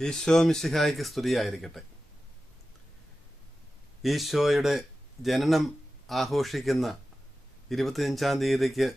ഈശോ മിശിഹായ്ക്ക് സ്തുതിയായിരിക്കട്ടെ. ഈശോയുടെ ജനനം ആഘോഷിക്കുന്ന ഇരുപത്തിയഞ്ചാം തീയതിക്ക്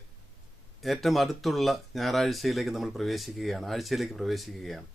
ഏറ്റവും അടുത്തുള്ള ഞായറാഴ്ചയിലേക്ക് നമ്മൾ പ്രവേശിക്കുകയാണ് ആഴ്ചയിലേക്ക് പ്രവേശിക്കുകയാണ്.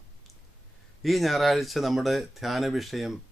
ഈ ഞായറാഴ്ച നമ്മുടെ ധ്യാന വിഷയം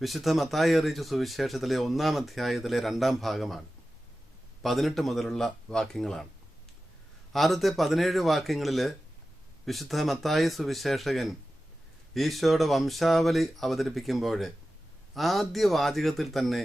വിശുദ്ധ മത്തായി അറിയിച്ച സുവിശേഷത്തിലെ ഒന്നാം അധ്യായത്തിലെ രണ്ടാം ഭാഗമാണ്. പതിനെട്ട് മുതലുള്ള വാക്യങ്ങളാണ്. ആദ്യത്തെ പതിനേഴ് വാക്യങ്ങളിൽ വിശുദ്ധ മത്തായി സുവിശേഷകൻ ഈശോയുടെ വംശാവലി അവതരിപ്പിക്കുമ്പോൾ ആദ്യ വാചകത്തിൽ തന്നെ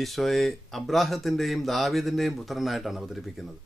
ഈശോയെ അബ്രാഹത്തിന്റെയും ദാവീദിന്റെയും പുത്രനായിട്ടാണ് അവതരിപ്പിക്കുന്നത്.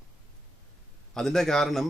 അതിന്റെ കാരണം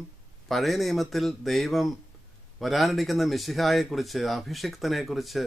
പഴയ നിയമത്തിൽ ദൈവം വരാനിരിക്കുന്ന മിശിഹായെക്കുറിച്ച് അഭിഷിക്തനെക്കുറിച്ച്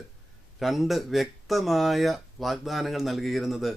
രണ്ട് വ്യക്തമായ വാഗ്ദാനങ്ങൾ നൽകിയിരുന്നത്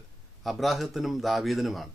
അബ്രാഹത്തിനും ദാവീദിനുമാണ്.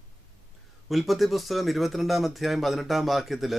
ഉൽപ്പത്തി പുസ്തകം ഇരുപത്തിരണ്ടാം അധ്യായം പതിനെട്ടാം വാക്യത്തിൽ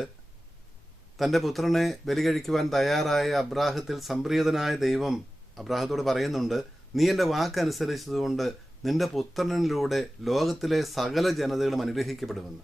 തന്റെ പുത്രനെ ബലി കഴിക്കുവാൻ തയ്യാറായ അബ്രാഹത്തിൽ സംപ്രീതനായ ദൈവം അബ്രാഹത്തോട് പറയുന്നുണ്ട് നീ എന്റെ വാക്കനുസരിച്ചതുകൊണ്ട് നിന്റെ പുത്രനിലൂടെ ലോകത്തിലെ സകല ജനതകളും അനുഗ്രഹിക്കപ്പെടുമെന്ന്.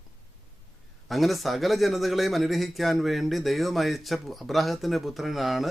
അങ്ങനെ സകല ജനതകളെയും അനുഗ്രഹിക്കാൻ വേണ്ടി ദൈവം അയച്ച അബ്രാഹത്തിന്റെ പുത്രനാണ്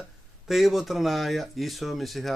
ദൈവപുത്രനായ ഈശോ മിശിഹ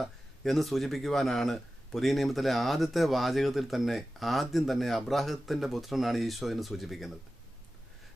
എന്ന് സൂചിപ്പിക്കുവാനാണ് പുതിയ നിയമത്തിലെ ആദ്യത്തെ വാചകത്തിൽ തന്നെ ആദ്യം തന്നെ അബ്രാഹത്തിന്റെ പുത്രനാണ് ഈശോ എന്ന് സൂചിപ്പിക്കുന്നത്.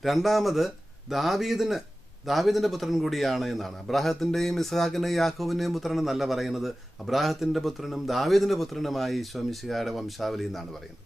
രണ്ടാമത് ദാവീദിന് ദാവീദിന്റെ പുത്രൻ കൂടിയാണ് എന്നാണ്. അബ്രാഹത്തിന്റെയും ഇസ്ഹാഖിന്റെയും യാക്കോബിന്റെയും പുത്രൻ എന്നല്ല പറയുന്നത്. അബ്രാഹത്തിന്റെ പുത്രനും ദാവീദിന്റെ പുത്രനുമായി ഈശോ മിശിഹായുടെ വംശാവലി എന്നാണ് പറയുന്നത്.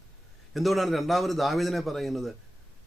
എന്തുകൊണ്ടാണ് രണ്ടാമത് ദാവീദിനെ പറയുന്നത്?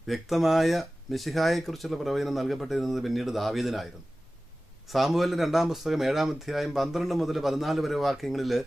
വ്യക്തമായ മിശിഹായെക്കുറിച്ചുള്ള പ്രവചനം നൽകപ്പെട്ടിരുന്നത് പിന്നീട് ദാവീദിനായിരുന്നു. സാമുവലിന്റെ രണ്ടാം പുസ്തകം ഏഴാം അധ്യായം പന്ത്രണ്ട് മുതൽ പതിനാല് വരെ വാക്യങ്ങളിൽ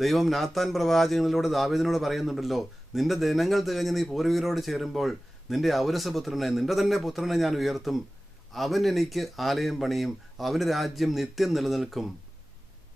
ദൈവം നാത്താൻ പ്രവാചകങ്ങളിലൂടെ ദാവീദിനോട് പറയുന്നുണ്ടല്ലോ നിന്റെ ദിനങ്ങൾ തികഞ്ഞ് നീ പൂർവികരോട് ചേരുമ്പോൾ നിന്റെ ഔരസപുത്രനെ നിന്റെ തന്നെ പുത്രനെ ഞാൻ ഉയർത്തും. അവൻ എനിക്ക് ആലയം പണിയും അവന് രാജ്യം നിത്യം നിലനിൽക്കും.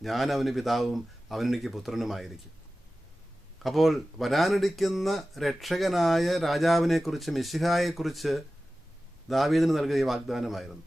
ഞാൻ അവന് പിതാവും അവനെനിക്ക് പുത്രനുമായിരിക്കും. അപ്പോൾ വരാനിരിക്കുന്ന രക്ഷകനായ രാജാവിനെക്കുറിച്ച് മിശിഹായെക്കുറിച്ച് ദാവീദിന് നൽകിയ വാഗ്ദാനമായിരുന്നു.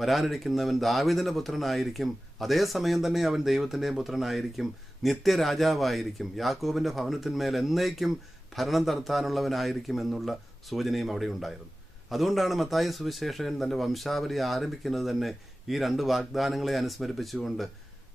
വരാനിരിക്കുന്നവൻ ദാവീദിന്റെ പുത്രനായിരിക്കും അതേസമയം തന്നെ അവൻ ദൈവത്തിന്റെയും പുത്രനായിരിക്കും നിത്യരാജാവായിരിക്കും. യാക്കോബിന്റെ ഭവനത്തിന്മേൽ എന്നേക്കും ഭരണം നടത്താനുള്ളവനായിരിക്കും എന്നുള്ള സൂചനയും അവിടെ ഉണ്ടായിരുന്നു. അതുകൊണ്ടാണ് മത്തായ സുവിശേഷകൻ തന്റെ വംശാവലി ആരംഭിക്കുന്നത് തന്നെ ഈ രണ്ട് വാഗ്ദാനങ്ങളെ അനുസ്മരിപ്പിച്ചുകൊണ്ട്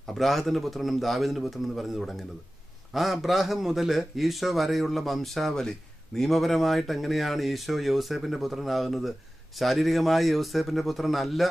അബ്രാഹത്തിന്റെ പുത്രനും ദാവീദിന്റെ പുത്രനും എന്ന് പറഞ്ഞു തുടങ്ങുന്നത്. ആ അബ്രാഹം മുതൽ ഈശോ വരെയുള്ള വംശാവലി നിയമപരമായിട്ട് എങ്ങനെയാണ് ഈശോ യോസേപ്പിന്റെ പുത്രനാകുന്നത്? ശാരീരികമായി യോസേപ്പിന്റെ പുത്രനല്ല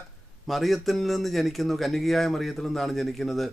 മറിയത്തിൽ നിന്ന് ജനിക്കുന്നു കന്യകയായ മറിയത്തിൽ നിന്നാണ് ജനിക്കുന്നത്.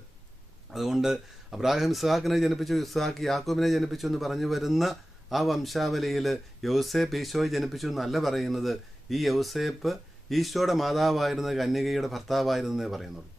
അതുകൊണ്ട് അബ്രാഹിം ഇസ്ഹാക്കിനെ ജനിപ്പിച്ചു ഇസ്ഹാക്ക് യാക്കൂബിനെ ജനിപ്പിച്ചു എന്ന് പറഞ്ഞു വരുന്ന ആ വംശാവലിയിൽ യൗസേപ്പ് ഈശോയെ ജനിപ്പിച്ചു എന്നല്ല പറയുന്നത്. ഈ യൗസേപ്പ് ഈശോയുടെ മാതാവായിരുന്ന കന്യകയുടെ ഭർത്താവായിരുന്നേ പറയുന്നുള്ളൂ.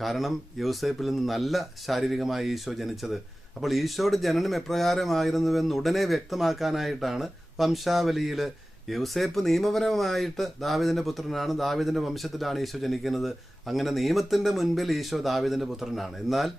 കാരണം യൗസേപ്പിൽ നിന്ന് നല്ല ശാരീരികമായ ഈശോ ജനിച്ചത്. അപ്പോൾ ഈശോയുടെ ജനനം എപ്രകാരമായിരുന്നുവെന്ന് ഉടനെ വ്യക്തമാക്കാനായിട്ടാണ് വംശാവലിയിൽ യൗസേപ്പ് നിയമപരമായിട്ട് ദാവിദിന്റെ പുത്രനാണ് ദാവിദിന്റെ വംശത്തിലാണ് ഈശോ ജനിക്കുന്നത്. അങ്ങനെ നിയമത്തിന്റെ മുൻപിൽ ഈശോ ദാവിദിന്റെ പുത്രനാണ്. എന്നാൽ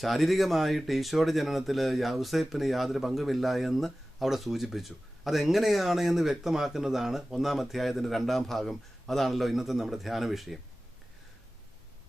ശാരീരികമായിട്ട് ഈശോയുടെ ജനനത്തിൽ യൗസേപ്പിന് യാതൊരു പങ്കുമില്ല എന്ന് അവിടെ സൂചിപ്പിച്ചു. അതെങ്ങനെയാണ് എന്ന് വ്യക്തമാക്കുന്നതാണ് ഒന്നാം അധ്യായത്തിന്റെ രണ്ടാം ഭാഗം. അതാണല്ലോ ഇന്നത്തെ നമ്മുടെ ധ്യാന വിഷയം.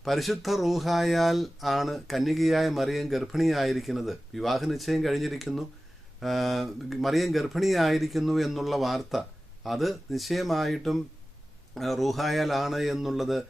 പരിശുദ്ധ റൂഹായാൽ ആണ് കന്യകയായ മറിയം ഗർഭിണിയായിരിക്കുന്നത്. വിവാഹ നിശ്ചയം കഴിഞ്ഞിരിക്കുന്നു. മറിയം ഗർഭിണിയായിരിക്കുന്നു എന്നുള്ള വാർത്ത. അത് നിശ്ചയമായിട്ടും റൂഹായാലാണ് എന്നുള്ളത്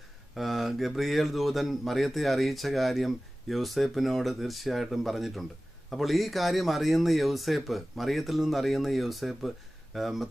ഗബ്രിയേൽ ദൂതൻ മറിയത്തെ അറിയിച്ച കാര്യം യൗസേപ്പിനോട് തീർച്ചയായിട്ടും പറഞ്ഞിട്ടുണ്ട്. അപ്പോൾ ഈ കാര്യം അറിയുന്ന യൗസേപ്പ് മറിയത്തിൽ നിന്ന് അറിയുന്ന യൗസേപ്പ്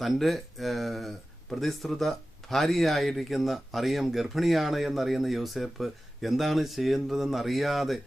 തന്റെ പ്രതിശ്രുത ഭാര്യയായിരിക്കുന്ന അറിയം ഗർഭിണിയാണ് എന്നറിയുന്ന യൗസേപ്പ് എന്താണ് ചെയ്യുന്നതെന്ന് അറിയാതെ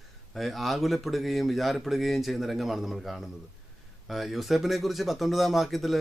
ആകുലപ്പെടുകയും വിചാരപ്പെടുകയും ചെയ്യുന്ന രംഗമാണ് നമ്മൾ കാണുന്നത്. യൂസേപ്പിനെ കുറിച്ച് പത്തൊൻപതാം വാക്യത്തിൽ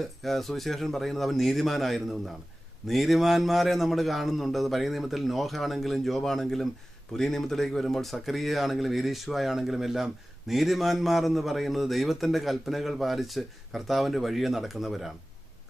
സുവിശേഷൻ പറയുന്നത് അവൻ നീതിമാനായിരുന്നു എന്നാണ്. നീതിമാന്മാരെ നമ്മൾ കാണുന്നുണ്ട്. അത് പഴയ നിയമത്തിൽ നോഹാണെങ്കിലും ജോബാണെങ്കിലും പുതിയ നിയമത്തിലേക്ക് വരുമ്പോൾ സക്രിയ ആണെങ്കിലും ഏരീശ്വായ ആണെങ്കിലും എല്ലാം നീതിമാന്മാർ എന്ന് പറയുന്നത് ദൈവത്തിന്റെ കൽപ്പനകൾ പാലിച്ച് കർത്താവിന്റെ വഴിയെ നടക്കുന്നവരാണ്.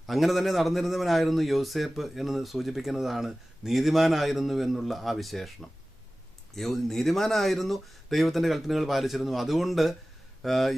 അങ്ങനെ തന്നെ നടന്നിരുന്നവനായിരുന്നു യോസേപ്പ് എന്ന് സൂചിപ്പിക്കുന്നതാണ് നീതിമാനായിരുന്നു എന്നുള്ള ആ വിശേഷണം. നീതിമാനായിരുന്നു ദൈവത്തിന്റെ കൽപ്പനകൾ പാലിച്ചിരുന്നു. അതുകൊണ്ട്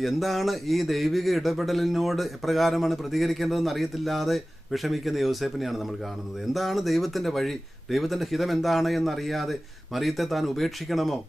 എന്താണ് ഈ ദൈവിക ഇടപെടലിനോട് എപ്രകാരമാണ് പ്രതികരിക്കേണ്ടതെന്ന് അറിയത്തില്ലാതെ വിഷമിക്കുന്ന യോസേപ്പിനെയാണ് നമ്മൾ കാണുന്നത്. എന്താണ് ദൈവത്തിന്റെ വഴി? ദൈവത്തിന്റെ ഹിതം എന്താണ് എന്നറിയാതെ മറിയത്തെ താൻ ഉപേക്ഷിക്കണമോ?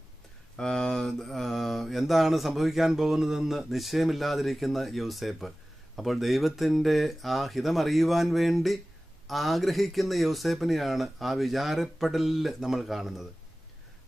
എന്താണ് സംഭവിക്കാൻ പോകുന്നതെന്ന് നിശ്ചയമില്ലാതിരിക്കുന്ന യോസേപ്പ്. അപ്പോൾ ദൈവത്തിന്റെ ആ ഹിതം ഹിതമറിയുവാൻ വേണ്ടി ആഗ്രഹിക്കുന്ന യോസേപ്പിനെയാണ് ആ വിചാരപ്പെടലിൽ നമ്മൾ കാണുന്നത്.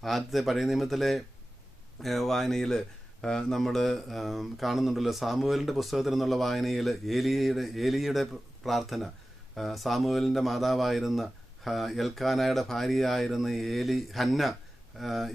ആദ്യത്തെ പഴയ നിയമത്തിലെ വായനയിൽ നമ്മൾ കാണുന്നുണ്ടല്ലോ സാമുവേലിന്റെ പുസ്തകത്തിൽ നിന്നുള്ള വായനയിൽ ഏലിയുടെ ഏലിയുടെ പ്രാർത്ഥന. ആ, മാതാവായിരുന്ന എൽക്കാനയുടെ ഭാര്യയായിരുന്ന ഏലി ഹന്ന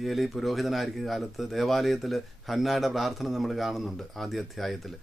ഏലി പുരോഹിതനായിരിക്കുന്ന കാലത്ത് ദേവാലയത്തിൽ ഹന്നയുടെ പ്രാർത്ഥന നമ്മൾ കാണുന്നുണ്ട് ആദ്യ അധ്യായത്തിൽ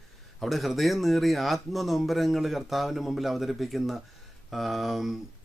അവിടെ ഹൃദയം നീറി ആത്മനൊമ്പരങ്ങൾ കർത്താവിന്റെ മുമ്പിൽ അവതരിപ്പിക്കുന്ന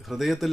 ഹൃദയത്തിൽ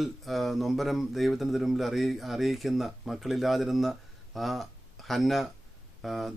നൊമ്പരം ദൈവത്തിന്റെ തിരുമ്പിൽ അറിയി അറിയിക്കുന്ന മക്കളില്ലാതിരുന്ന ആ ഹന്ന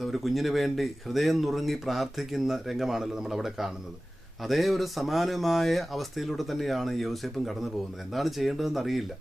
ഒരു കുഞ്ഞിന് വേണ്ടി ഹൃദയം നുറുങ്ങി പ്രാർത്ഥിക്കുന്ന രംഗമാണല്ലോ നമ്മൾ അവിടെ കാണുന്നത്. അതേ ഒരു സമാനമായ അവസ്ഥയിലൂടെ തന്നെയാണ് യോസേപ്പും കടന്നു പോകുന്നത്. എന്താണ് ചെയ്യേണ്ടതെന്ന് അറിയില്ല.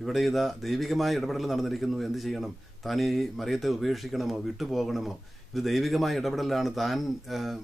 ഇവിടെ ഇതാ ദൈവികമായ ഇടപെടൽ നടന്നിരിക്കുന്നു. എന്ത് ചെയ്യണം? താൻ ഈ മറിയത്തെ ഉപേക്ഷിക്കണമോ? വിട്ടുപോകണമോ? ഇത് ദൈവികമായ ഇടപെടലാണ്. താൻ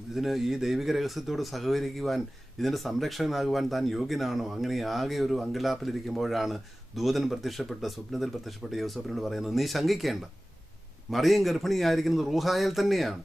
ഇതിന് ഈ ദൈവിക രഹസ്യത്തോട് സഹകരിക്കുവാൻ ഇതിന്റെ സംരക്ഷകനാകുവാൻ താൻ യോഗ്യനാണോ? അങ്ങനെ ആകെ ഒരു അങ്കലാപ്പിലിരിക്കുമ്പോഴാണ് ദൂതൻ പ്രത്യക്ഷപ്പെട്ട സ്വപ്നത്തിൽ പ്രത്യക്ഷപ്പെട്ട യോസഫിനോട് പറയുന്നത് നീ ശങ്കിക്കേണ്ട. മറിയം ഗർഭിണിയായിരിക്കുന്നത് റൂഹായൽ തന്നെയാണ്.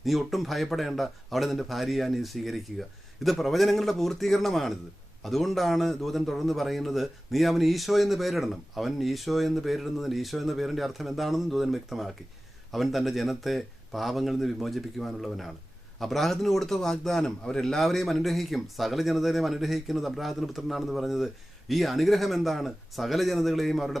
നീ ഒട്ടും ഭയപ്പെടേണ്ട. അവിടെ നിന്റെ ഭാര്യയാ നീ സ്വീകരിക്കുക. ഇത് പ്രവചനങ്ങളുടെ പൂർത്തീകരണമാണിത്. അതുകൊണ്ടാണ് ദൂതൻ തുടർന്ന് പറയുന്നത് നീ അവൻ ഈശോ എന്ന് പേരിടണം. അവൻ ഈശോ എന്ന് പേരിടുന്നതിന് ഈശോ എന്ന പേരിന്റെ അർത്ഥം എന്താണെന്നും ദൂതൻ വ്യക്തമാക്കി. അവൻ തന്റെ ജനത്തെ പാപങ്ങളിൽ നിന്ന് വിമോചിപ്പിക്കുവാനുള്ളവനാണ്. അബ്രാഹത്തിന് കൊടുത്ത വാഗ്ദാനം അവരെല്ലാവരെയും അനുഗ്രഹിക്കും. സകല ജനതകളെയും അനുഗ്രഹിക്കുന്നത് അബ്രാഹത്തിന് പുത്രനാണെന്ന് പറഞ്ഞത്. ഈ അനുഗ്രഹം എന്താണ്? സകല ജനതകളെയും അവരുടെ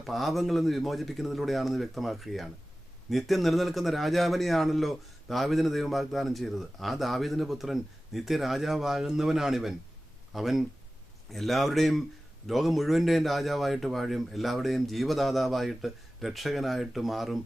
പാപങ്ങളിൽ നിന്ന് വിമോചിപ്പിക്കുന്നതിലൂടെയാണെന്ന് വ്യക്തമാക്കുകയാണ്. നിത്യം നിലനിൽക്കുന്ന രാജാവിനെയാണല്ലോ ദാവിദിന് ദൈവം വാഗ്ദാനം ചെയ്തത്. ആ ദാവിദിന്റെ പുത്രൻ നിത്യരാജാവാകുന്നവനാണിവൻ. അവൻ എല്ലാവരുടെയും ലോകം മുഴുവന്റെയും രാജാവായിട്ട് വാഴും എല്ലാവരുടെയും ജീവദാതാവായിട്ട് രക്ഷകനായിട്ട് മാറും.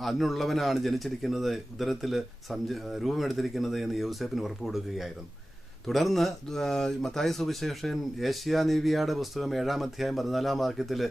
അതിനുള്ളവനാണ് ജനിച്ചിരിക്കുന്നത് ഉദരത്തിൽ സംജ രൂപമെടുത്തിരിക്കുന്നത് എന്ന് യൗസേഫിന് ഉറപ്പ് കൊടുക്കുകയായിരുന്നു. തുടർന്ന് മത്തായി സുവിശേഷൻ ഏഷ്യ നീവിയുടെ പുസ്തകം ഏഴാം അധ്യായം പതിനാലാം വാക്യത്തിൽ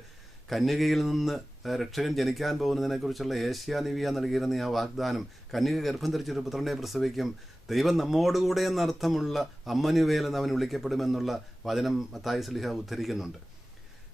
കന്യകയിൽ നിന്ന് രക്ഷകൻ ജനിക്കാൻ പോകുന്നതിനെ കുറിച്ചുള്ള ഏഷ്യ നിവിയ നൽകിയിരുന്ന ആ വാഗ്ദാനം കന്യക ഗർഭം ധരിച്ചൊരു പുത്രനെ പ്രസവിക്കും. ദൈവം നമ്മോടുകൂടെ എന്നർത്ഥമുള്ള അമ്മനുവേൽ എന്ന് അവൻ വിളിക്കപ്പെടുമെന്നുള്ള വചനം മത്തായ സ്ലിഹ ഉദ്ധരിക്കുന്നുണ്ട്.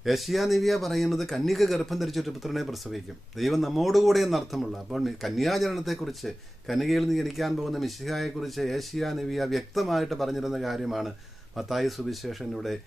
ഏഷ്യാനിവിയ നിവിയ പറയുന്നത് കന്യക ഗർഭം ധരിച്ചൊരു പുത്രനെ പ്രസവിക്കും. ദൈവം നമ്മോടുകൂടെ എന്നർത്ഥമുള്ള അപ്പോൾ കന്യാചരണത്തെക്കുറിച്ച് കന്യകയിൽ നിന്ന് ജനിക്കാൻ പോകുന്ന മിശിഹായെക്കുറിച്ച് ഏഷ്യാനിവിയ വ്യക്തമായിട്ട് പറഞ്ഞിരുന്ന കാര്യമാണ് മത്തായ സുവിശേഷനിലൂടെ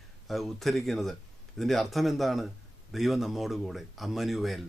ഉദ്ധരിക്കുന്നത്. ഇതിന്റെ അർത്ഥം എന്താണ്? ദൈവം നമ്മോട് കൂടെ അമ്മനുവേൽ.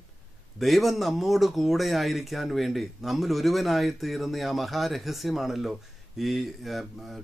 ദൈവം നമ്മോട് കൂടെ ആയിരിക്കാൻ വേണ്ടി നമ്മൾ ഒരുവനായി തീരുന്ന ആ മഹാരഹസ്യമാണല്ലോ ഈ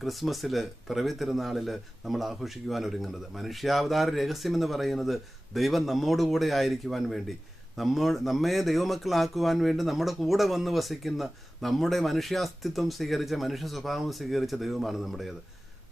ക്രിസ്മസിൽ പിറവി തിരുനാളിൽ നമ്മൾ ആഘോഷിക്കുവാൻ ഒരുങ്ങുന്നത്. മനുഷ്യാവതാര രഹസ്യം എന്ന് പറയുന്നത് ദൈവം നമ്മോട് കൂടെ ആയിരിക്കുവാൻ വേണ്ടി നമ്മ നമ്മെ ദൈവമക്കളാക്കുവാൻ വേണ്ടി നമ്മുടെ കൂടെ വന്ന് വസിക്കുന്ന നമ്മുടെ മനുഷ്യാസ്തിത്വം സ്വീകരിച്ച മനുഷ്യ സ്വഭാവം സ്വീകരിച്ച ദൈവമാണ് നമ്മുടേത്.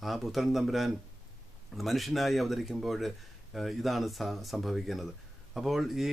ആ പുത്രൻ തമ്പുരാൻ മനുഷ്യനായി അവതരിക്കുമ്പോൾ ഇതാണ് സംഭവിക്കുന്നത്. അപ്പോൾ ഈ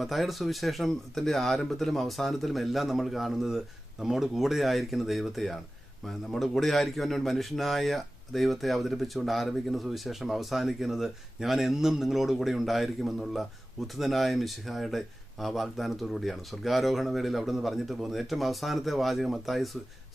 മത്തായുടെ സുവിശേഷത്തിന്റെ ആരംഭത്തിലും അവസാനത്തിലും എല്ലാം നമ്മൾ കാണുന്നത് നമ്മോട് കൂടെയായിരിക്കുന്ന ദൈവത്തെയാണ്. നമ്മുടെ കൂടെ ആയിരിക്കുവാൻ വേണ്ടി മനുഷ്യനായ ദൈവത്തെ അവതരിപ്പിച്ചുകൊണ്ട് ആരംഭിക്കുന്ന സുവിശേഷം അവസാനിക്കുന്നത് ഞാൻ എന്നും നിങ്ങളോട് കൂടെ ഉണ്ടായിരിക്കുമെന്നുള്ള ഉദ്ധിതനായ മിശിഹായുടെ ആ വാഗ്ദാനത്തോടുകൂടിയാണ്. സ്വർഗാരോഹണ വേളയിൽ അവിടെ നിന്ന് പറഞ്ഞിട്ട് പോകുന്നത് ഏറ്റവും അവസാനത്തെ വാചകം മത്തായി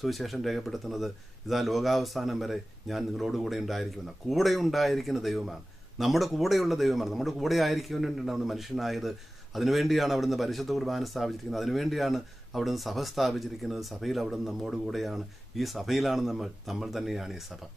സുവിശേഷം രേഖപ്പെടുത്തുന്നത് ഇതാ ലോകാവസാനം വരെ ഞാൻ നിങ്ങളോട് കൂടെ ഉണ്ടായിരിക്കുമെന്ന കൂടെ ഉണ്ടായിരിക്കുന്ന ദൈവമാണ്. നമ്മുടെ കൂടെയുള്ള ദൈവമാണ്. നമ്മുടെ കൂടെ ആയിരിക്കുവാൻ അവിടുന്ന് മനുഷ്യനായത്. അതിനുവേണ്ടിയാണ് അവിടുന്ന് പരിശുദ്ധ കുർബാന സ്ഥാപിച്ചിരിക്കുന്നത്. അതിനുവേണ്ടിയാണ് അവിടുന്ന് സഭ സ്ഥാപിച്ചിരിക്കുന്നത്. സഭയിൽ അവിടുന്ന് നമ്മോട് കൂടെയാണ്. ഈ സഭയിലാണ് നമ്മൾ നമ്മൾ തന്നെയാണ് ഈ സഭ.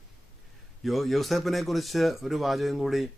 യോ യോസേപ്പിനെ കുറിച്ച് ഒരു വാചകം കൂടി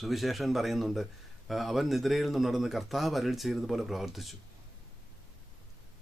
സുവിശേഷൻ പറയുന്നുണ്ട്. അവൻ നിദ്രയിൽ നിന്നുണർന്ന് കർത്താവ് അരൾ ചെയ്തതുപോലെ പ്രവർത്തിച്ചു.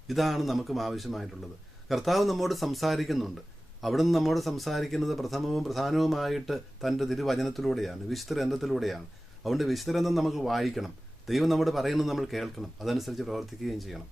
ഇതാണ് നമുക്കും ആവശ്യമായിട്ടുള്ളത്. കർത്താവ് നമ്മോട് സംസാരിക്കുന്നുണ്ട്. അവിടുന്ന് നമ്മോട് സംസാരിക്കുന്നത് പ്രഥമവും പ്രധാനവുമായിട്ട് തന്റെ തിരുവചനത്തിലൂടെയാണ് വിശുദ്ധരന്ധത്തിലൂടെയാണ് അതുകൊണ്ട് വിശുദ്ധരന്ധം നമുക്ക് വായിക്കണം. ദൈവം നമ്മോട് പറയുന്നത് നമ്മൾ കേൾക്കണം. അതനുസരിച്ച് പ്രവർത്തിക്കുകയും ചെയ്യണം.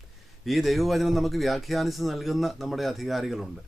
ഈ ദൈവവചനം നമുക്ക് വ്യാഖ്യാനിച്ച് നൽകുന്ന നമ്മുടെ അധികാരികളുണ്ട്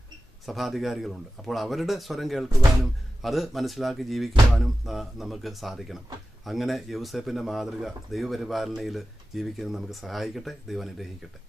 സഭാധികാരികളുണ്ട്. അപ്പോൾ അവരുടെ സ്വരം കേൾക്കുവാനും അത് മനസ്സിലാക്കി ജീവിക്കുവാനും നമുക്ക് സാധിക്കണം. അങ്ങനെ യൂസഫിന്റെ മാതൃക ദൈവപരിപാലനയിൽ ജീവിക്കുന്നത് നമുക്ക് സഹായിക്കട്ടെ ദൈവം അനുഗ്രഹിക്കട്ടെ.